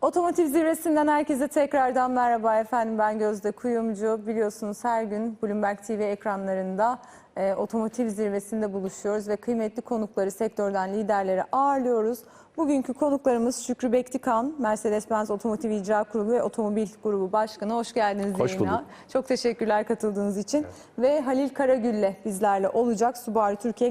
Otomotiv zirvesinden herkese tekrardan merhaba efendim. Ben Gözde Kuyumcu. Biliyorsunuz her gün Bloomberg TV ekranlarında e, otomotiv zirvesinde buluşuyoruz ve kıymetli konukları, sektörden liderleri ağırlıyoruz. Bugünkü konuklarımız Şükrü Bektikan, Mercedes-Benz Otomotiv İcra Kurulu ve Otomobil Grubu Başkanı. Hoş geldiniz Hoş yayına. bulduk. Çok teşekkürler katıldığınız için. Ve Halil Karagül'le bizlerle olacak. Subaru Türkiye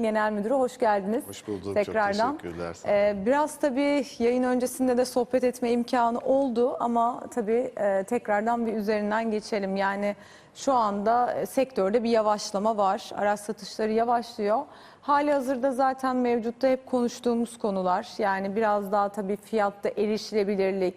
Genel Müdürü. Hoş geldiniz. Hoş bulduk, çok Tekrardan. teşekkürler, sağ olun. Ee, biraz tabii yayın öncesinde de sohbet etme imkanı oldu ama tabii e, tekrardan bir üzerinden geçelim. Yani şu anda e, sektörde bir yavaşlama var. Araç satışları yavaşlıyor. Hali hazırda zaten mevcutta hep konuştuğumuz konular. Yani biraz daha tabii fiyatta erişilebilirlik,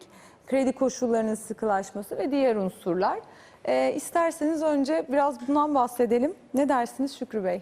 kredi koşullarının sıkılaşması ve diğer unsurlar. Ee, isterseniz önce biraz bundan bahsedelim. Ne dersiniz Şükrü Bey?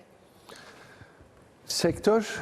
Sektör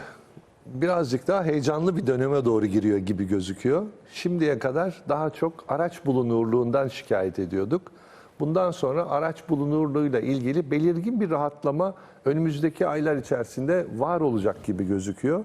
birazcık daha heyecanlı bir döneme doğru giriyor gibi gözüküyor. Şimdiye kadar daha çok araç bulunurluğundan şikayet ediyorduk. Bundan sonra araç bulunurluğuyla ilgili belirgin bir rahatlama önümüzdeki aylar içerisinde var olacak gibi gözüküyor.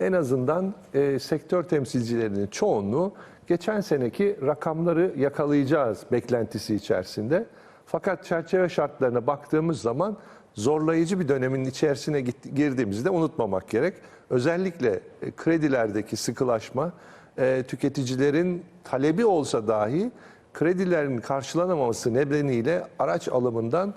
En azından e, sektör temsilcilerinin çoğunluğu geçen seneki rakamları yakalayacağız beklentisi içerisinde. Fakat çerçeve şartlarına baktığımız zaman zorlayıcı bir dönemin içerisine git- girdiğimizde unutmamak gerek. Özellikle e, kredilerdeki sıkılaşma, e, tüketicilerin talebi olsa dahi kredilerin karşılanamaması nedeniyle araç alımından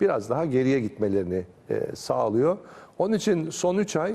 biraz daha geriye gitmelerini e, sağlıyor. Onun için son 3 ay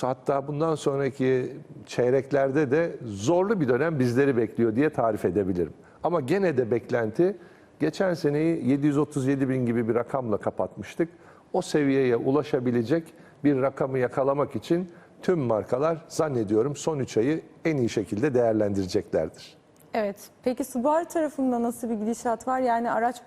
hatta bundan sonraki çeyreklerde de zorlu bir dönem bizleri bekliyor diye tarif edebilirim. Ama gene de beklenti geçen seneyi 737 bin gibi bir rakamla kapatmıştık. O seviyeye ulaşabilecek bir rakamı yakalamak için tüm markalar zannediyorum son 3 ayı en iyi şekilde değerlendireceklerdir. Evet. Peki Subaru tarafında nasıl bir gidişat var? Yani araç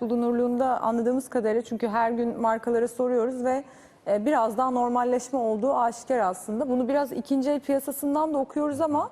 bulunurluğunda anladığımız kadarıyla çünkü her gün markalara soruyoruz ve e, biraz daha normalleşme olduğu aşikar aslında. Bunu biraz ikinci el piyasasından da okuyoruz ama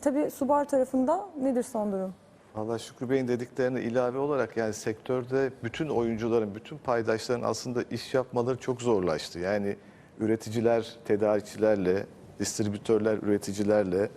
tabii Subaru tarafında nedir son durum? Valla Şükrü Bey'in dediklerine ilave olarak yani sektörde bütün oyuncuların, bütün paydaşların aslında iş yapmaları çok zorlaştı. Yani üreticiler tedarikçilerle, distribütörler üreticilerle,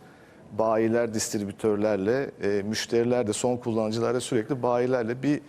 bayiler distribütörlerle, e, müşteriler de son kullanıcılarla sürekli bayilerle bir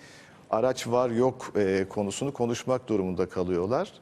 araç var yok e, konusunu konuşmak durumunda kalıyorlar.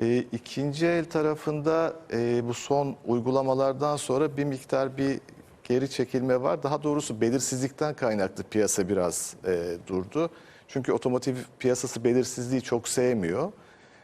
E, ikinci el tarafında e, bu son uygulamalardan sonra bir miktar bir geri çekilme var. Daha doğrusu belirsizlikten kaynaklı piyasa biraz e, durdu. Çünkü otomotiv piyasası belirsizliği çok sevmiyor.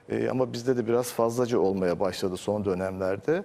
E, ama bizde de biraz fazlaca olmaya başladı son dönemlerde.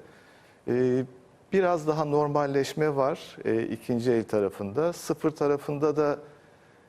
E, biraz daha normalleşme var e, ikinci el tarafında. Sıfır tarafında da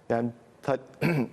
yani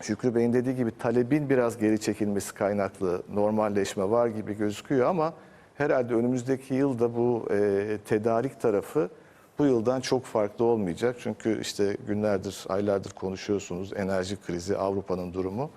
Şükrü Bey'in dediği gibi talebin biraz geri çekilmesi kaynaklı normalleşme var gibi gözüküyor ama herhalde önümüzdeki yılda bu e, tedarik tarafı bu yıldan çok farklı olmayacak. Çünkü işte günlerdir, aylardır konuşuyorsunuz enerji krizi, Avrupa'nın durumu.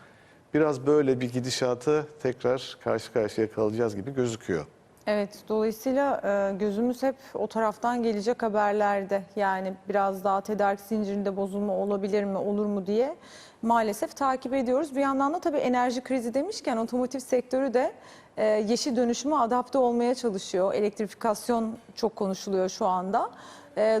Biraz böyle bir gidişatı tekrar karşı karşıya kalacağız gibi gözüküyor. Evet, dolayısıyla e, gözümüz hep o taraftan gelecek haberlerde. Yani biraz daha tedarik zincirinde bozulma olabilir mi, olur mu diye maalesef takip ediyoruz. Bir yandan da tabii enerji krizi demişken otomotiv sektörü de e, yeşil dönüşüme adapte olmaya çalışıyor. Elektrifikasyon çok konuşuluyor şu anda. E,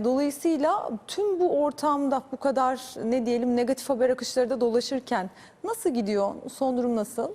Dolayısıyla tüm bu ortamda bu kadar ne diyelim negatif haber akışları da dolaşırken nasıl gidiyor? Son durum nasıl?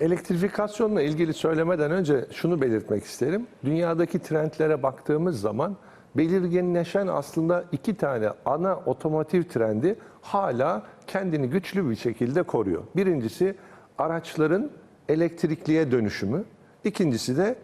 Elektrifikasyonla ilgili söylemeden önce şunu belirtmek isterim. Dünyadaki trendlere baktığımız zaman belirginleşen aslında iki tane ana otomotiv trendi hala kendini güçlü bir şekilde koruyor. Birincisi araçların elektrikliye dönüşümü. İkincisi de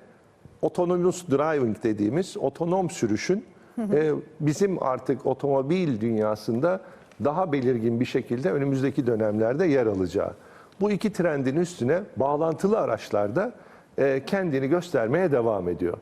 autonomous driving dediğimiz otonom sürüşün e, bizim artık otomobil dünyasında daha belirgin bir şekilde önümüzdeki dönemlerde yer alacağı. Bu iki trendin üstüne bağlantılı araçlarda e, kendini göstermeye devam ediyor.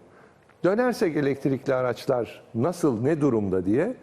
Dönersek elektrikli araçlar nasıl, ne durumda diye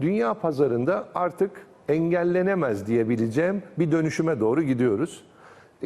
dünya pazarında artık engellenemez diyebileceğim bir dönüşüme doğru gidiyoruz.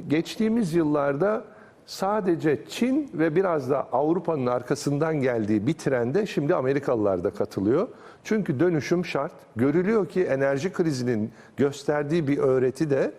Geçtiğimiz yıllarda sadece Çin ve biraz da Avrupa'nın arkasından geldiği bir trende şimdi Amerikalılar da katılıyor. Çünkü dönüşüm şart. Görülüyor ki enerji krizinin gösterdiği bir öğreti de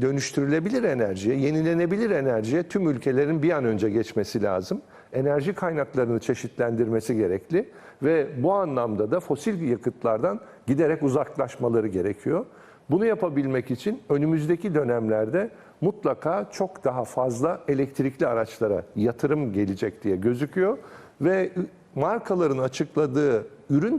dönüştürülebilir enerjiye, yenilenebilir enerjiye tüm ülkelerin bir an önce geçmesi lazım. enerji kaynaklarını çeşitlendirmesi gerekli ve bu anlamda da fosil yakıtlardan giderek uzaklaşmaları gerekiyor. Bunu yapabilmek için önümüzdeki dönemlerde mutlaka çok daha fazla elektrikli araçlara yatırım gelecek diye gözüküyor ve markaların açıkladığı ürün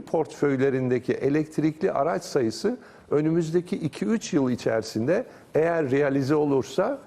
portföylerindeki elektrikli araç sayısı önümüzdeki 2-3 yıl içerisinde eğer realize olursa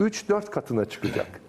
3-4 katına çıkacak.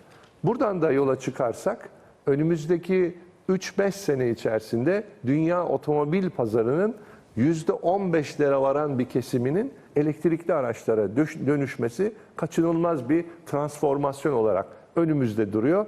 Buradan da yola çıkarsak önümüzdeki 3-5 sene içerisinde dünya otomobil pazarının %15'lere varan bir kesiminin elektrikli araçlara dönüşmesi kaçınılmaz bir transformasyon olarak önümüzde duruyor.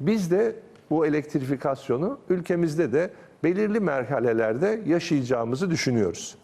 Biz de bu elektrifikasyonu ülkemizde de belirli merhalelerde yaşayacağımızı düşünüyoruz.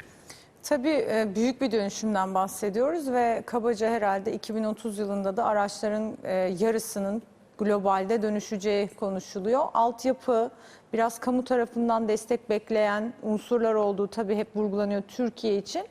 Tabii e, büyük bir dönüşümden bahsediyoruz ve kabaca herhalde 2030 yılında da araçların e, yarısının globalde dönüşeceği konuşuluyor. Altyapı biraz kamu tarafından destek bekleyen unsurlar olduğu tabii hep vurgulanıyor Türkiye için.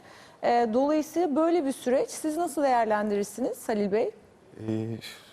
E, Dolayısıyla böyle bir süreç siz nasıl değerlendirirsiniz Halil Bey?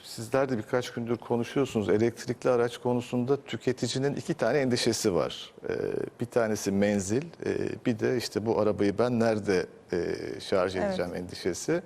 Sizler de birkaç gündür konuşuyorsunuz. Elektrikli araç konusunda tüketicinin iki tane endişesi var. Ee, Bir tanesi menzil, e, bir de işte bu arabayı ben nerede e, şarj Evet. edeceğim endişesi.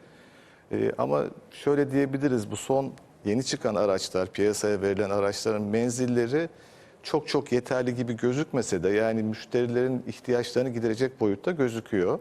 Ee, Ama şöyle diyebiliriz, bu son yeni çıkan araçlar, piyasaya verilen araçların menzilleri çok çok yeterli gibi gözükmese de yani müşterilerin ihtiyaçlarını giderecek boyutta gözüküyor.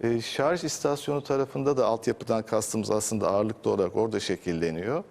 E, şarj istasyonu tarafında da altyapıdan kastımız aslında ağırlıklı olarak orada şekilleniyor.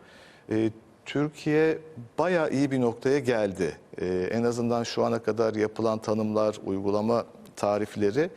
E, Türkiye bayağı iyi bir noktaya geldi. E, en azından şu ana kadar yapılan tanımlar, uygulama tarifleri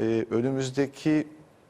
e, önümüzdeki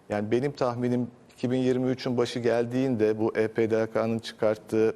yani benim tahminim 2023'ün başı geldiğinde bu EPDK'nın çıkarttığı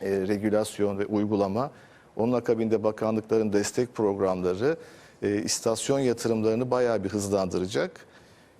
e, regülasyon ve uygulama, onun akabinde bakanlıkların destek programları e, istasyon yatırımlarını bayağı bir hızlandıracak.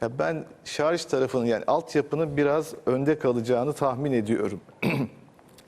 Ya ben şarj tarafının yani altyapının biraz önde kalacağını tahmin ediyorum.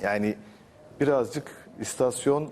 yani birazcık istasyon e,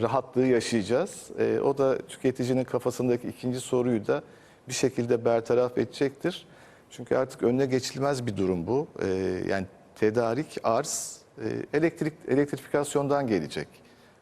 rahatlığı yaşayacağız. E, o da tüketicinin kafasındaki ikinci soruyu da bir şekilde bertaraf edecektir. Çünkü artık önüne geçilmez bir durum bu. E, yani tedarik, arz, e, elektrik elektrifikasyondan gelecek.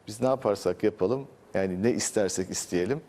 Biz ne yaparsak yapalım, yani ne istersek isteyelim,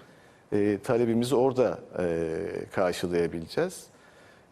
e, talebimizi orada e, karşılayabileceğiz.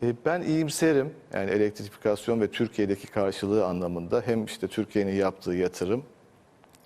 E, Ben iyimserim yani elektrifikasyon ve Türkiye'deki karşılığı anlamında hem işte Türkiye'nin yaptığı yatırım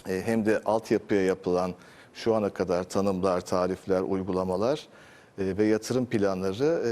e, hem de altyapıya yapılan şu ana kadar tanımlar, tarifler, uygulamalar e, ve yatırım planları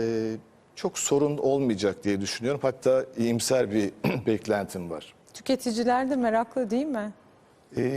çok sorun olmayacak diye düşünüyorum. Hatta iyimser bir beklentim var. Tüketiciler de meraklı değil mi?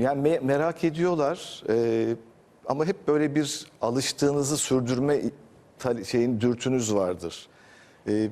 Yani me- merak ediyorlar ama hep böyle bir alıştığınızı sürdürme şeyin dürtünüz vardır. Ee,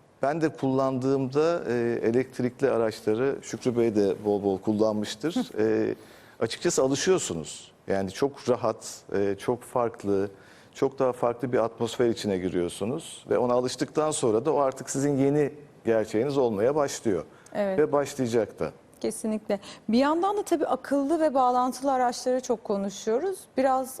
ben de kullandığımda e, elektrikli araçları Şükrü Bey de bol bol kullanmıştır. Ee, açıkçası alışıyorsunuz. Yani çok rahat, e, çok farklı, çok daha farklı bir atmosfer içine giriyorsunuz ve ona alıştıktan sonra da o artık sizin yeni gerçeğiniz olmaya başlıyor Evet. ve başlayacak da. Kesinlikle. Bir yandan da tabii akıllı ve bağlantılı araçları çok konuşuyoruz. Biraz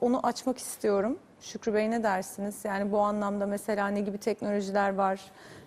onu açmak istiyorum. Şükrü Bey ne dersiniz? Yani bu anlamda mesela ne gibi teknolojiler var?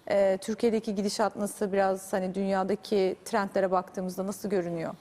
Ee, Türkiye'deki gidişat nasıl? Biraz hani dünyadaki trendlere baktığımızda nasıl görünüyor?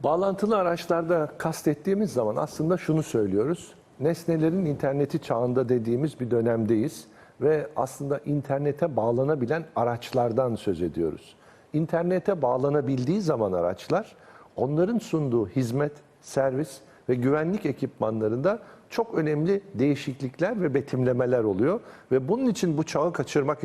Bağlantılı araçlarda kastettiğimiz zaman aslında şunu söylüyoruz. Nesnelerin interneti çağında dediğimiz bir dönemdeyiz ve aslında internete bağlanabilen araçlardan söz ediyoruz. İnternete bağlanabildiği zaman araçlar onların sunduğu hizmet, servis ve güvenlik ekipmanlarında çok önemli değişiklikler ve betimlemeler oluyor ve bunun için bu çağı kaçırmak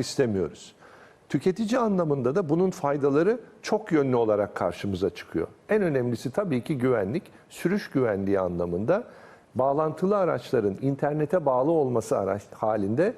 istemiyoruz. Tüketici anlamında da bunun faydaları çok yönlü olarak karşımıza çıkıyor. En önemlisi tabii ki güvenlik, sürüş güvenliği anlamında bağlantılı araçların internete bağlı olması araç halinde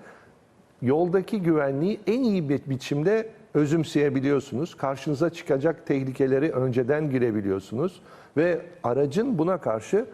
yoldaki güvenliği en iyi bir biçimde özümseyebiliyorsunuz. Karşınıza çıkacak tehlikeleri önceden girebiliyorsunuz ve aracın buna karşı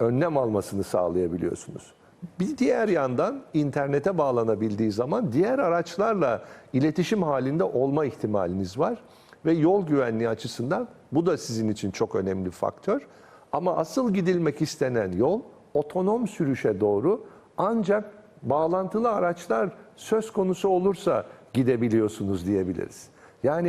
önlem almasını sağlayabiliyorsunuz. Bir diğer yandan internete bağlanabildiği zaman diğer araçlarla iletişim halinde olma ihtimaliniz var ve yol güvenliği açısından bu da sizin için çok önemli faktör. Ama asıl gidilmek istenen yol otonom sürüşe doğru ancak bağlantılı araçlar söz konusu olursa gidebiliyorsunuz diyebiliriz. Yani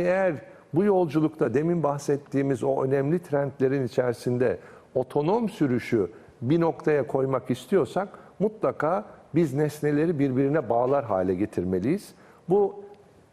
eğer bu yolculukta demin bahsettiğimiz o önemli trendlerin içerisinde otonom sürüşü bir noktaya koymak istiyorsak mutlaka biz nesneleri birbirine bağlar hale getirmeliyiz. Bu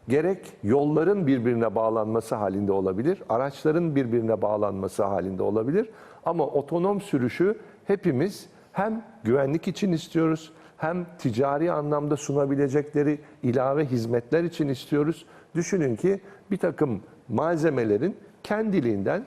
gerek yolların birbirine bağlanması halinde olabilir, araçların birbirine bağlanması halinde olabilir. Ama otonom sürüşü hepimiz hem güvenlik için istiyoruz, hem ticari anlamda sunabilecekleri ilave hizmetler için istiyoruz. Düşünün ki bir takım malzemelerin kendiliğinden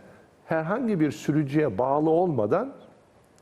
herhangi bir sürücüye bağlı olmadan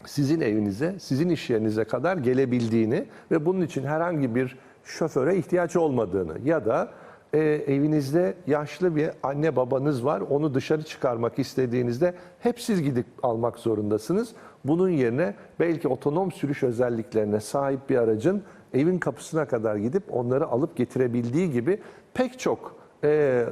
sizin evinize, sizin iş yerinize kadar gelebildiğini ve bunun için herhangi bir şoföre ihtiyaç olmadığını ya da e, evinizde yaşlı bir anne babanız var, onu dışarı çıkarmak istediğinizde hep siz gidip almak zorundasınız. Bunun yerine belki otonom sürüş özelliklerine sahip bir aracın evin kapısına kadar gidip onları alıp getirebildiği gibi pek çok e,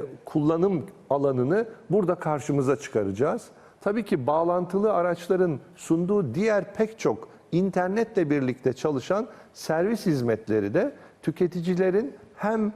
kullanım alanını burada karşımıza çıkaracağız. Tabii ki bağlantılı araçların sunduğu diğer pek çok internetle birlikte çalışan servis hizmetleri de tüketicilerin hem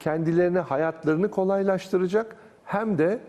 kendilerine hayatlarını kolaylaştıracak hem de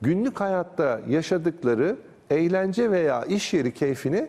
günlük hayatta yaşadıkları eğlence veya iş yeri keyfini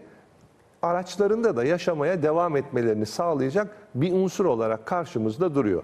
araçlarında da yaşamaya devam etmelerini sağlayacak bir unsur olarak karşımızda duruyor.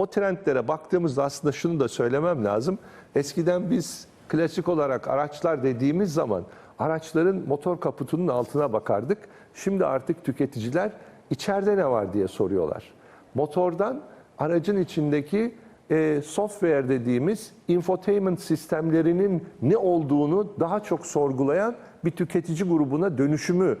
O trendlere baktığımızda aslında şunu da söylemem lazım. Eskiden biz klasik olarak araçlar dediğimiz zaman araçların motor kaputunun altına bakardık. Şimdi artık tüketiciler içeride ne var diye soruyorlar. Motordan aracın içindeki e, software dediğimiz infotainment sistemlerinin ne olduğunu daha çok sorgulayan bir tüketici grubuna dönüşümü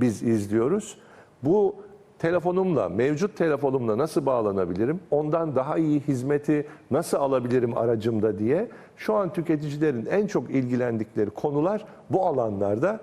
biz izliyoruz. Bu telefonumla, mevcut telefonumla nasıl bağlanabilirim? Ondan daha iyi hizmeti nasıl alabilirim aracımda diye şu an tüketicilerin en çok ilgilendikleri konular bu alanlarda.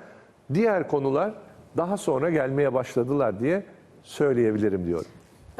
Diğer konular daha sonra gelmeye başladılar diye söyleyebilirim diyorum.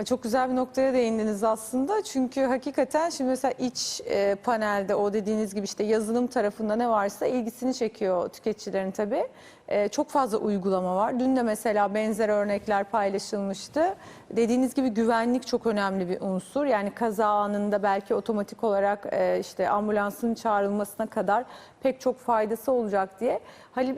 Çok güzel bir noktaya değindiniz aslında. Çünkü hakikaten şimdi mesela iç e, panelde o dediğiniz gibi işte yazılım tarafında ne varsa ilgisini çekiyor tüketicilerin tabii. E, çok fazla uygulama var. Dün de mesela benzer örnekler paylaşılmıştı. Dediğiniz gibi güvenlik çok önemli bir unsur. Yani kaza anında belki otomatik olarak e, işte ambulansın çağrılmasına kadar pek çok faydası olacak diye. Halil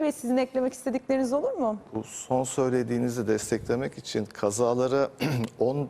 Bey sizin eklemek istedikleriniz olur mu? Bu son söylediğinizi desteklemek için kazalara 10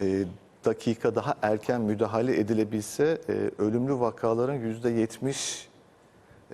e, dakika daha erken müdahale edilebilse e, ölümlü vakaların %70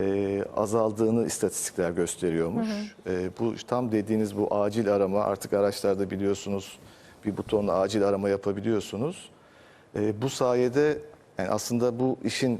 e, azaldığını istatistikler gösteriyormuş. E, bu tam dediğiniz bu acil arama artık araçlarda biliyorsunuz bir butonla acil arama yapabiliyorsunuz. E, bu sayede yani aslında bu işin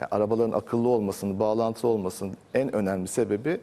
yani arabaların akıllı olmasının, bağlantılı olmasının en önemli sebebi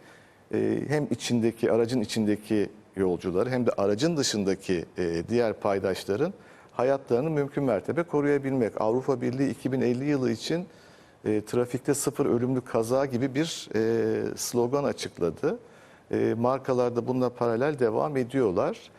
e, hem içindeki aracın içindeki yolcuları hem de aracın dışındaki e, diğer paydaşların hayatlarını mümkün mertebe koruyabilmek. Avrupa Birliği 2050 yılı için e, trafikte sıfır ölümlü kaza gibi bir e, slogan açıkladı. E, markalar da bununla paralel devam ediyorlar.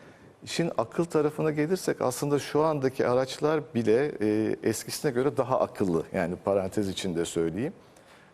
İşin akıl tarafına gelirsek aslında şu andaki araçlar bile e, eskisine göre daha akıllı. Yani parantez içinde söyleyeyim.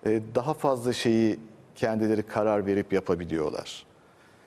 E, daha fazla şeyi kendileri karar verip yapabiliyorlar.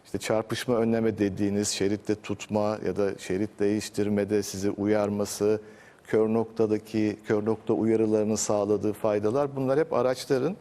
İşte çarpışma önleme dediğiniz şeritte tutma ya da şerit değiştirmede sizi uyarması, kör noktadaki kör nokta uyarılarını sağladığı faydalar bunlar hep araçların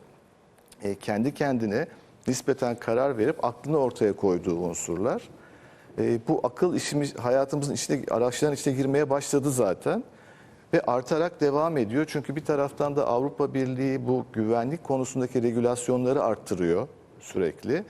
e, kendi kendine nispeten karar verip aklını ortaya koyduğu unsurlar. E, bu akıl işimiz hayatımızın içine araçların içine girmeye başladı zaten ve artarak devam ediyor. Çünkü bir taraftan da Avrupa Birliği bu güvenlik konusundaki regülasyonları arttırıyor sürekli.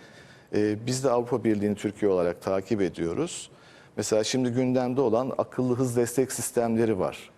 E, biz de Avrupa Birliği'ni Türkiye olarak takip ediyoruz. Mesela şimdi gündemde olan akıllı hız destek sistemleri var.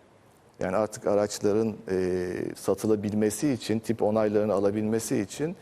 Yani artık araçların e, satılabilmesi için, tip onaylarını alabilmesi için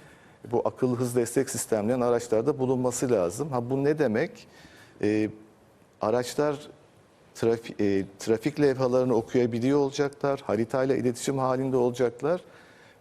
bu akıllı hız destek sistemlerinin araçlarda bulunması lazım. Ha bu ne demek? E, araçlar trafik, e, trafik levhalarını okuyabiliyor olacaklar, haritayla iletişim halinde olacaklar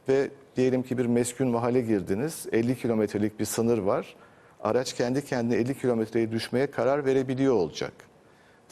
ve diyelim ki bir meskun mahalle girdiniz, 50 kilometrelik bir sınır var. Araç kendi kendine 50 kilometreye düşmeye karar verebiliyor olacak.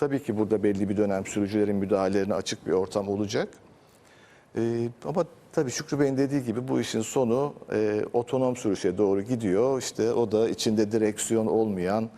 Tabii ki burada belli bir dönem sürücülerin müdahalelerine açık bir ortam olacak. Ee, ama tabii Şükrü Bey'in dediği gibi bu işin sonu e, otonom sürüşe doğru gidiyor. İşte o da içinde direksiyon olmayan,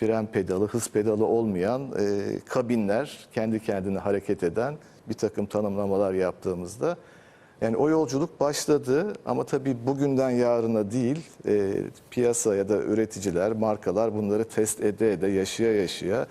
fren pedalı, hız pedalı olmayan e, kabinler, kendi kendine hareket eden bir takım tanımlamalar yaptığımızda Yani o yolculuk başladı ama tabii bugünden yarına değil e, piyasa ya da üreticiler, markalar bunları test ede ede yaşaya yaşaya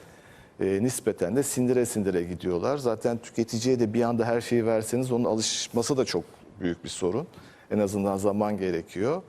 e, nispeten de sindire sindire gidiyorlar. Zaten tüketiciye de bir anda her şeyi verseniz onun alışması da çok büyük bir sorun. En azından zaman gerekiyor.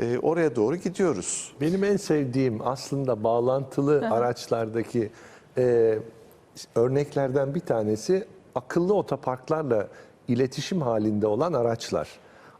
E, oraya doğru gidiyoruz. Benim en sevdiğim aslında bağlantılı araçlardaki e, örneklerden bir tanesi akıllı otoparklarla iletişim halinde olan araçlar.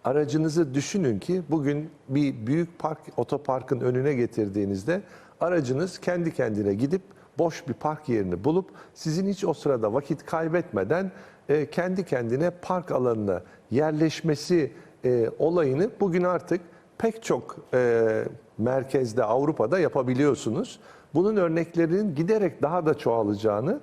Aracınızı düşünün ki bugün bir büyük park otoparkın önüne getirdiğinizde aracınız kendi kendine gidip boş bir park yerini bulup sizin hiç o sırada vakit kaybetmeden e, kendi kendine park alanına yerleşmesi e, olayını bugün artık pek çok e, merkezde Avrupa'da yapabiliyorsunuz. Bunun örneklerinin giderek daha da çoğalacağını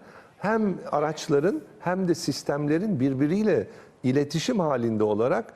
hem araçların hem de sistemlerin birbiriyle iletişim halinde olarak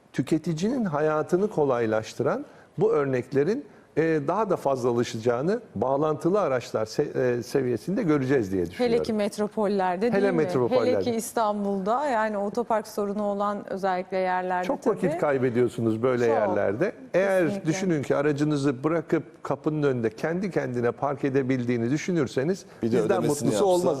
tüketicinin hayatını kolaylaştıran bu örneklerin e, daha da fazlalaşacağını bağlantılı araçlar se- e, seviyesinde göreceğiz diye düşünüyorum. Hele ki metropollerde değil Hele mi? metropollerde. Hele ki İstanbul'da yani otopark sorunu olan özellikle yerlerde Çok tabii. vakit kaybediyorsunuz böyle Çok. yerlerde. Eğer Kesinlikle. düşünün ki aracınızı bırakıp kapının önünde kendi kendine park edebildiğini düşünürseniz Bir de bizden ödemesini mutlusu yapsa. olmaz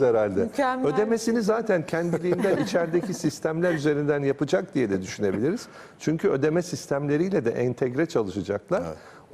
herhalde. Mükemmel. Ödemesini zaten kendiliğinden içerideki sistemler üzerinden yapacak diye de düşünebiliriz. Çünkü ödeme sistemleriyle de entegre çalışacaklar.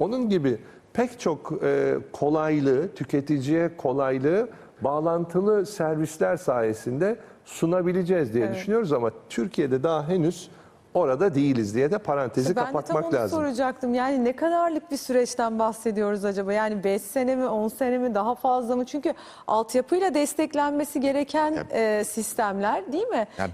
Onun gibi pek çok e, kolaylığı, tüketiciye kolaylığı bağlantılı servisler sayesinde sunabileceğiz diye düşünüyoruz ama Türkiye'de daha henüz orada değiliz diye de parantezi ben de tam kapatmak onu lazım. soracaktım. Yani ne kadarlık bir süreçten bahsediyoruz acaba? Yani 5 sene mi, 10 sene mi, daha fazla mı? Çünkü altyapıyla desteklenmesi gereken e, sistemler değil mi? Yani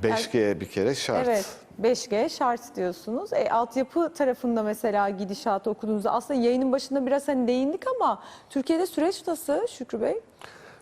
5G bir kere şart. Evet. 5G şart diyorsunuz. E, altyapı tarafında mesela gidişatı okuduğunuzda aslında yayının başında biraz hani değindik ama Türkiye'de süreç nasıl Şükrü Bey?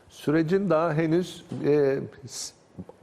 Sürecin daha henüz e,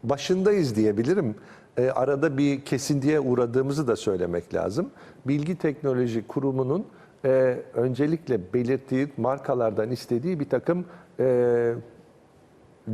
başındayız diyebilirim. E, arada bir kesintiye uğradığımızı da söylemek lazım. Bilgi Teknoloji Kurumu'nun e, öncelikle belirttiği markalardan istediği bir takım e,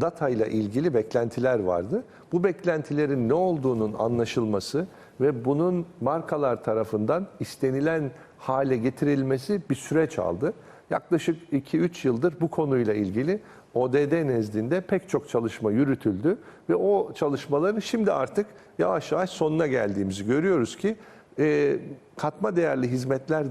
data ile ilgili beklentiler vardı. Bu beklentilerin ne olduğunun anlaşılması ve bunun markalar tarafından istenilen hale getirilmesi bir süreç aldı. Yaklaşık 2-3 yıldır bu konuyla ilgili ODD nezdinde pek çok çalışma yürütüldü ve o çalışmaların şimdi artık yavaş yavaş sonuna geldiğimizi görüyoruz ki e, katma değerli hizmetler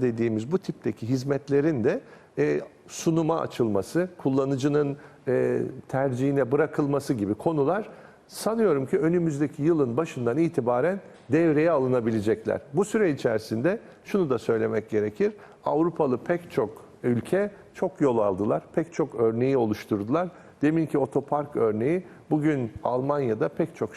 dediğimiz bu tipteki hizmetlerin de e, sunuma açılması, kullanıcının e, tercihine bırakılması gibi konular sanıyorum ki önümüzdeki yılın başından itibaren devreye alınabilecekler. Bu süre içerisinde şunu da söylemek gerekir. Avrupalı pek çok ülke çok yol aldılar, pek çok örneği oluşturdular. Deminki otopark örneği bugün Almanya'da pek çok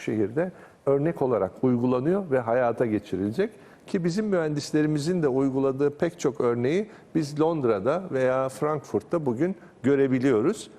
şehirde örnek olarak uygulanıyor ve hayata geçirilecek. Ki bizim mühendislerimizin de uyguladığı pek çok örneği biz Londra'da veya Frankfurt'ta bugün görebiliyoruz.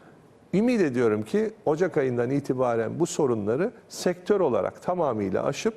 Ümit ediyorum ki Ocak ayından itibaren bu sorunları sektör olarak tamamıyla aşıp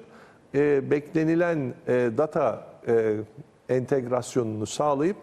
e, beklenilen e, data e, entegrasyonunu sağlayıp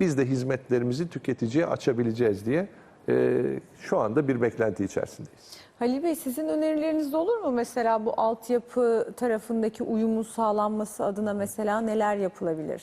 biz de hizmetlerimizi tüketiciye açabileceğiz diye e, şu anda bir beklenti içerisindeyiz. Halil Bey sizin önerileriniz olur mu? Mesela bu altyapı tarafındaki uyumun sağlanması adına mesela neler yapılabilir?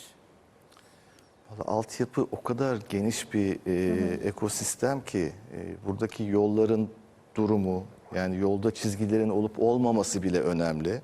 Vallahi Altyapı o kadar geniş bir e, ekosistem ki e, buradaki yolların durumu yani yolda çizgilerin olup olmaması bile önemli.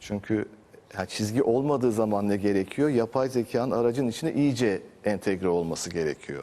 Çünkü ha, çizgi olmadığı zaman ne gerekiyor? Yapay zekanın aracın içine iyice entegre olması gerekiyor.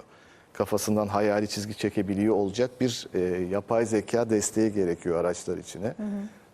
Kafasından hayali çizgi çekebiliyor olacak bir e, yapay zeka desteği gerekiyor araçlar içine.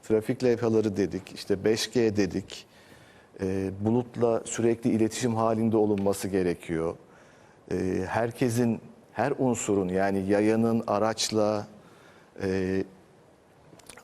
Trafik levhaları dedik, işte 5G dedik e, bulutla sürekli iletişim halinde olunması gerekiyor. E, herkesin, her unsurun yani yayanın araçla, e,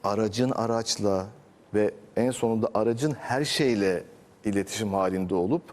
aracın araçla ve en sonunda aracın her şeyle iletişim halinde olup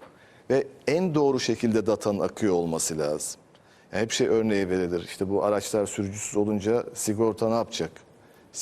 ve en doğru şekilde datanın akıyor olması lazım. Yani hep şey örneği verilir. İşte bu araçlar sürücüsüz olunca sigorta ne yapacak?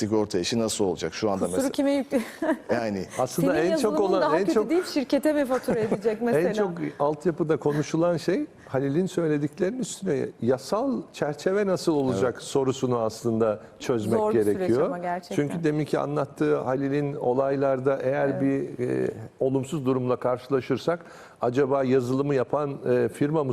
Sigorta işi nasıl olacak şu anda Kusuru mesela? kime yüklü? Yani Aslında Senin en çok olan daha en kötü çok deyip şirkete mi fatura edecek mesela? En çok altyapıda konuşulan şey Halil'in söylediklerinin üstüne yasal çerçeve nasıl olacak sorusunu aslında çözmek Zor bir süreç gerekiyor. ama gerçekten. Çünkü deminki anlattığı Halil'in olaylarda eğer bir e, olumsuz durumla karşılaşırsak acaba yazılımı yapan e, firma mı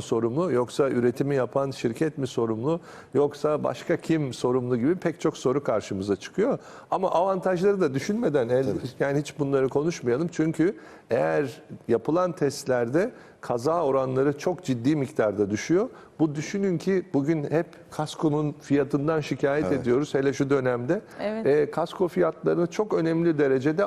sorumlu yoksa üretimi yapan şirket mi sorumlu yoksa başka kim sorumlu gibi pek çok soru karşımıza çıkıyor. Ama avantajları da düşünmeden el, yani hiç bunları konuşmayalım. Çünkü eğer yapılan testlerde kaza oranları çok ciddi miktarda düşüyor. Bu düşünün ki bugün hep kaskonun fiyatından şikayet ediyoruz hele şu dönemde. Evet. E, kasko fiyatlarını çok önemli derecede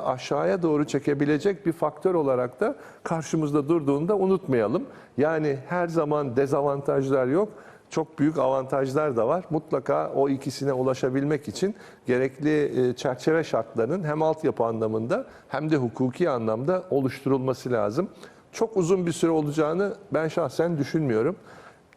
aşağıya doğru çekebilecek bir faktör olarak da karşımızda durduğunu da unutmayalım. Yani her zaman dezavantajlar yok. Çok büyük avantajlar da var. Mutlaka o ikisine ulaşabilmek için gerekli e, çerçeve şartlarının hem altyapı anlamında hem de hukuki anlamda oluşturulması lazım. Çok uzun bir süre olacağını ben şahsen düşünmüyorum.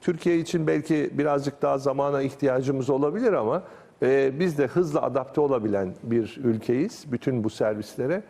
Türkiye için belki birazcık daha zamana ihtiyacımız olabilir ama e, biz de hızla adapte olabilen bir ülkeyiz bütün bu servislere.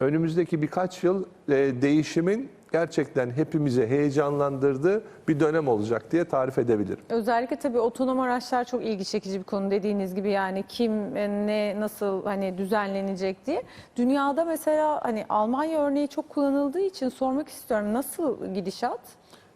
Önümüzdeki birkaç yıl e, değişimin gerçekten hepimizi heyecanlandırdığı bir dönem olacak diye tarif edebilirim. Özellikle tabii otonom araçlar çok ilgi çekici bir konu dediğiniz gibi yani kim e, ne nasıl hani düzenlenecek diye. Dünyada mesela hani Almanya örneği çok kullanıldığı için sormak istiyorum nasıl gidişat?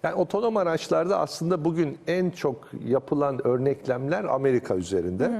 Yani otonom araçlarda aslında bugün en çok yapılan örneklemler Amerika üzerinde.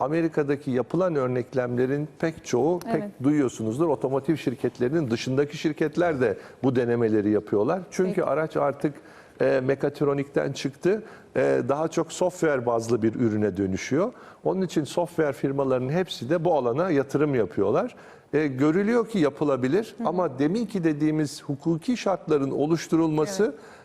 Amerika'daki yapılan örneklemlerin pek çoğu Evet. pek duyuyorsunuzdur. Otomotiv şirketlerinin dışındaki şirketler de bu denemeleri yapıyorlar. Çünkü Peki. araç artık e, mekatronikten çıktı. E, daha çok software bazlı bir ürüne dönüşüyor. Onun için software firmalarının hepsi de bu alana yatırım yapıyorlar. E, görülüyor ki yapılabilir ama deminki dediğimiz hukuki şartların oluşturulması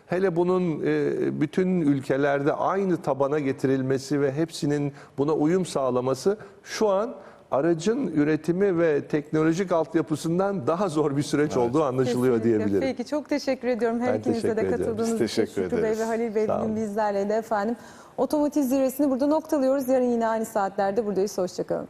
Hele bunun e, bütün ülkelerde aynı tabana getirilmesi ve hepsinin buna uyum sağlaması şu an aracın üretimi ve teknolojik altyapısından daha zor bir süreç olduğu anlaşılıyor Kesinlikle. diyebilirim. Peki çok teşekkür ediyorum her Ben ikinize de katıldığınız için. teşekkür Şükrü Bey ederiz. ve Halil Bey bugün olun. bizlerleydi efendim. Otomotiv zirvesini burada noktalıyoruz. Yarın yine aynı saatlerde buradayız. Hoşçakalın.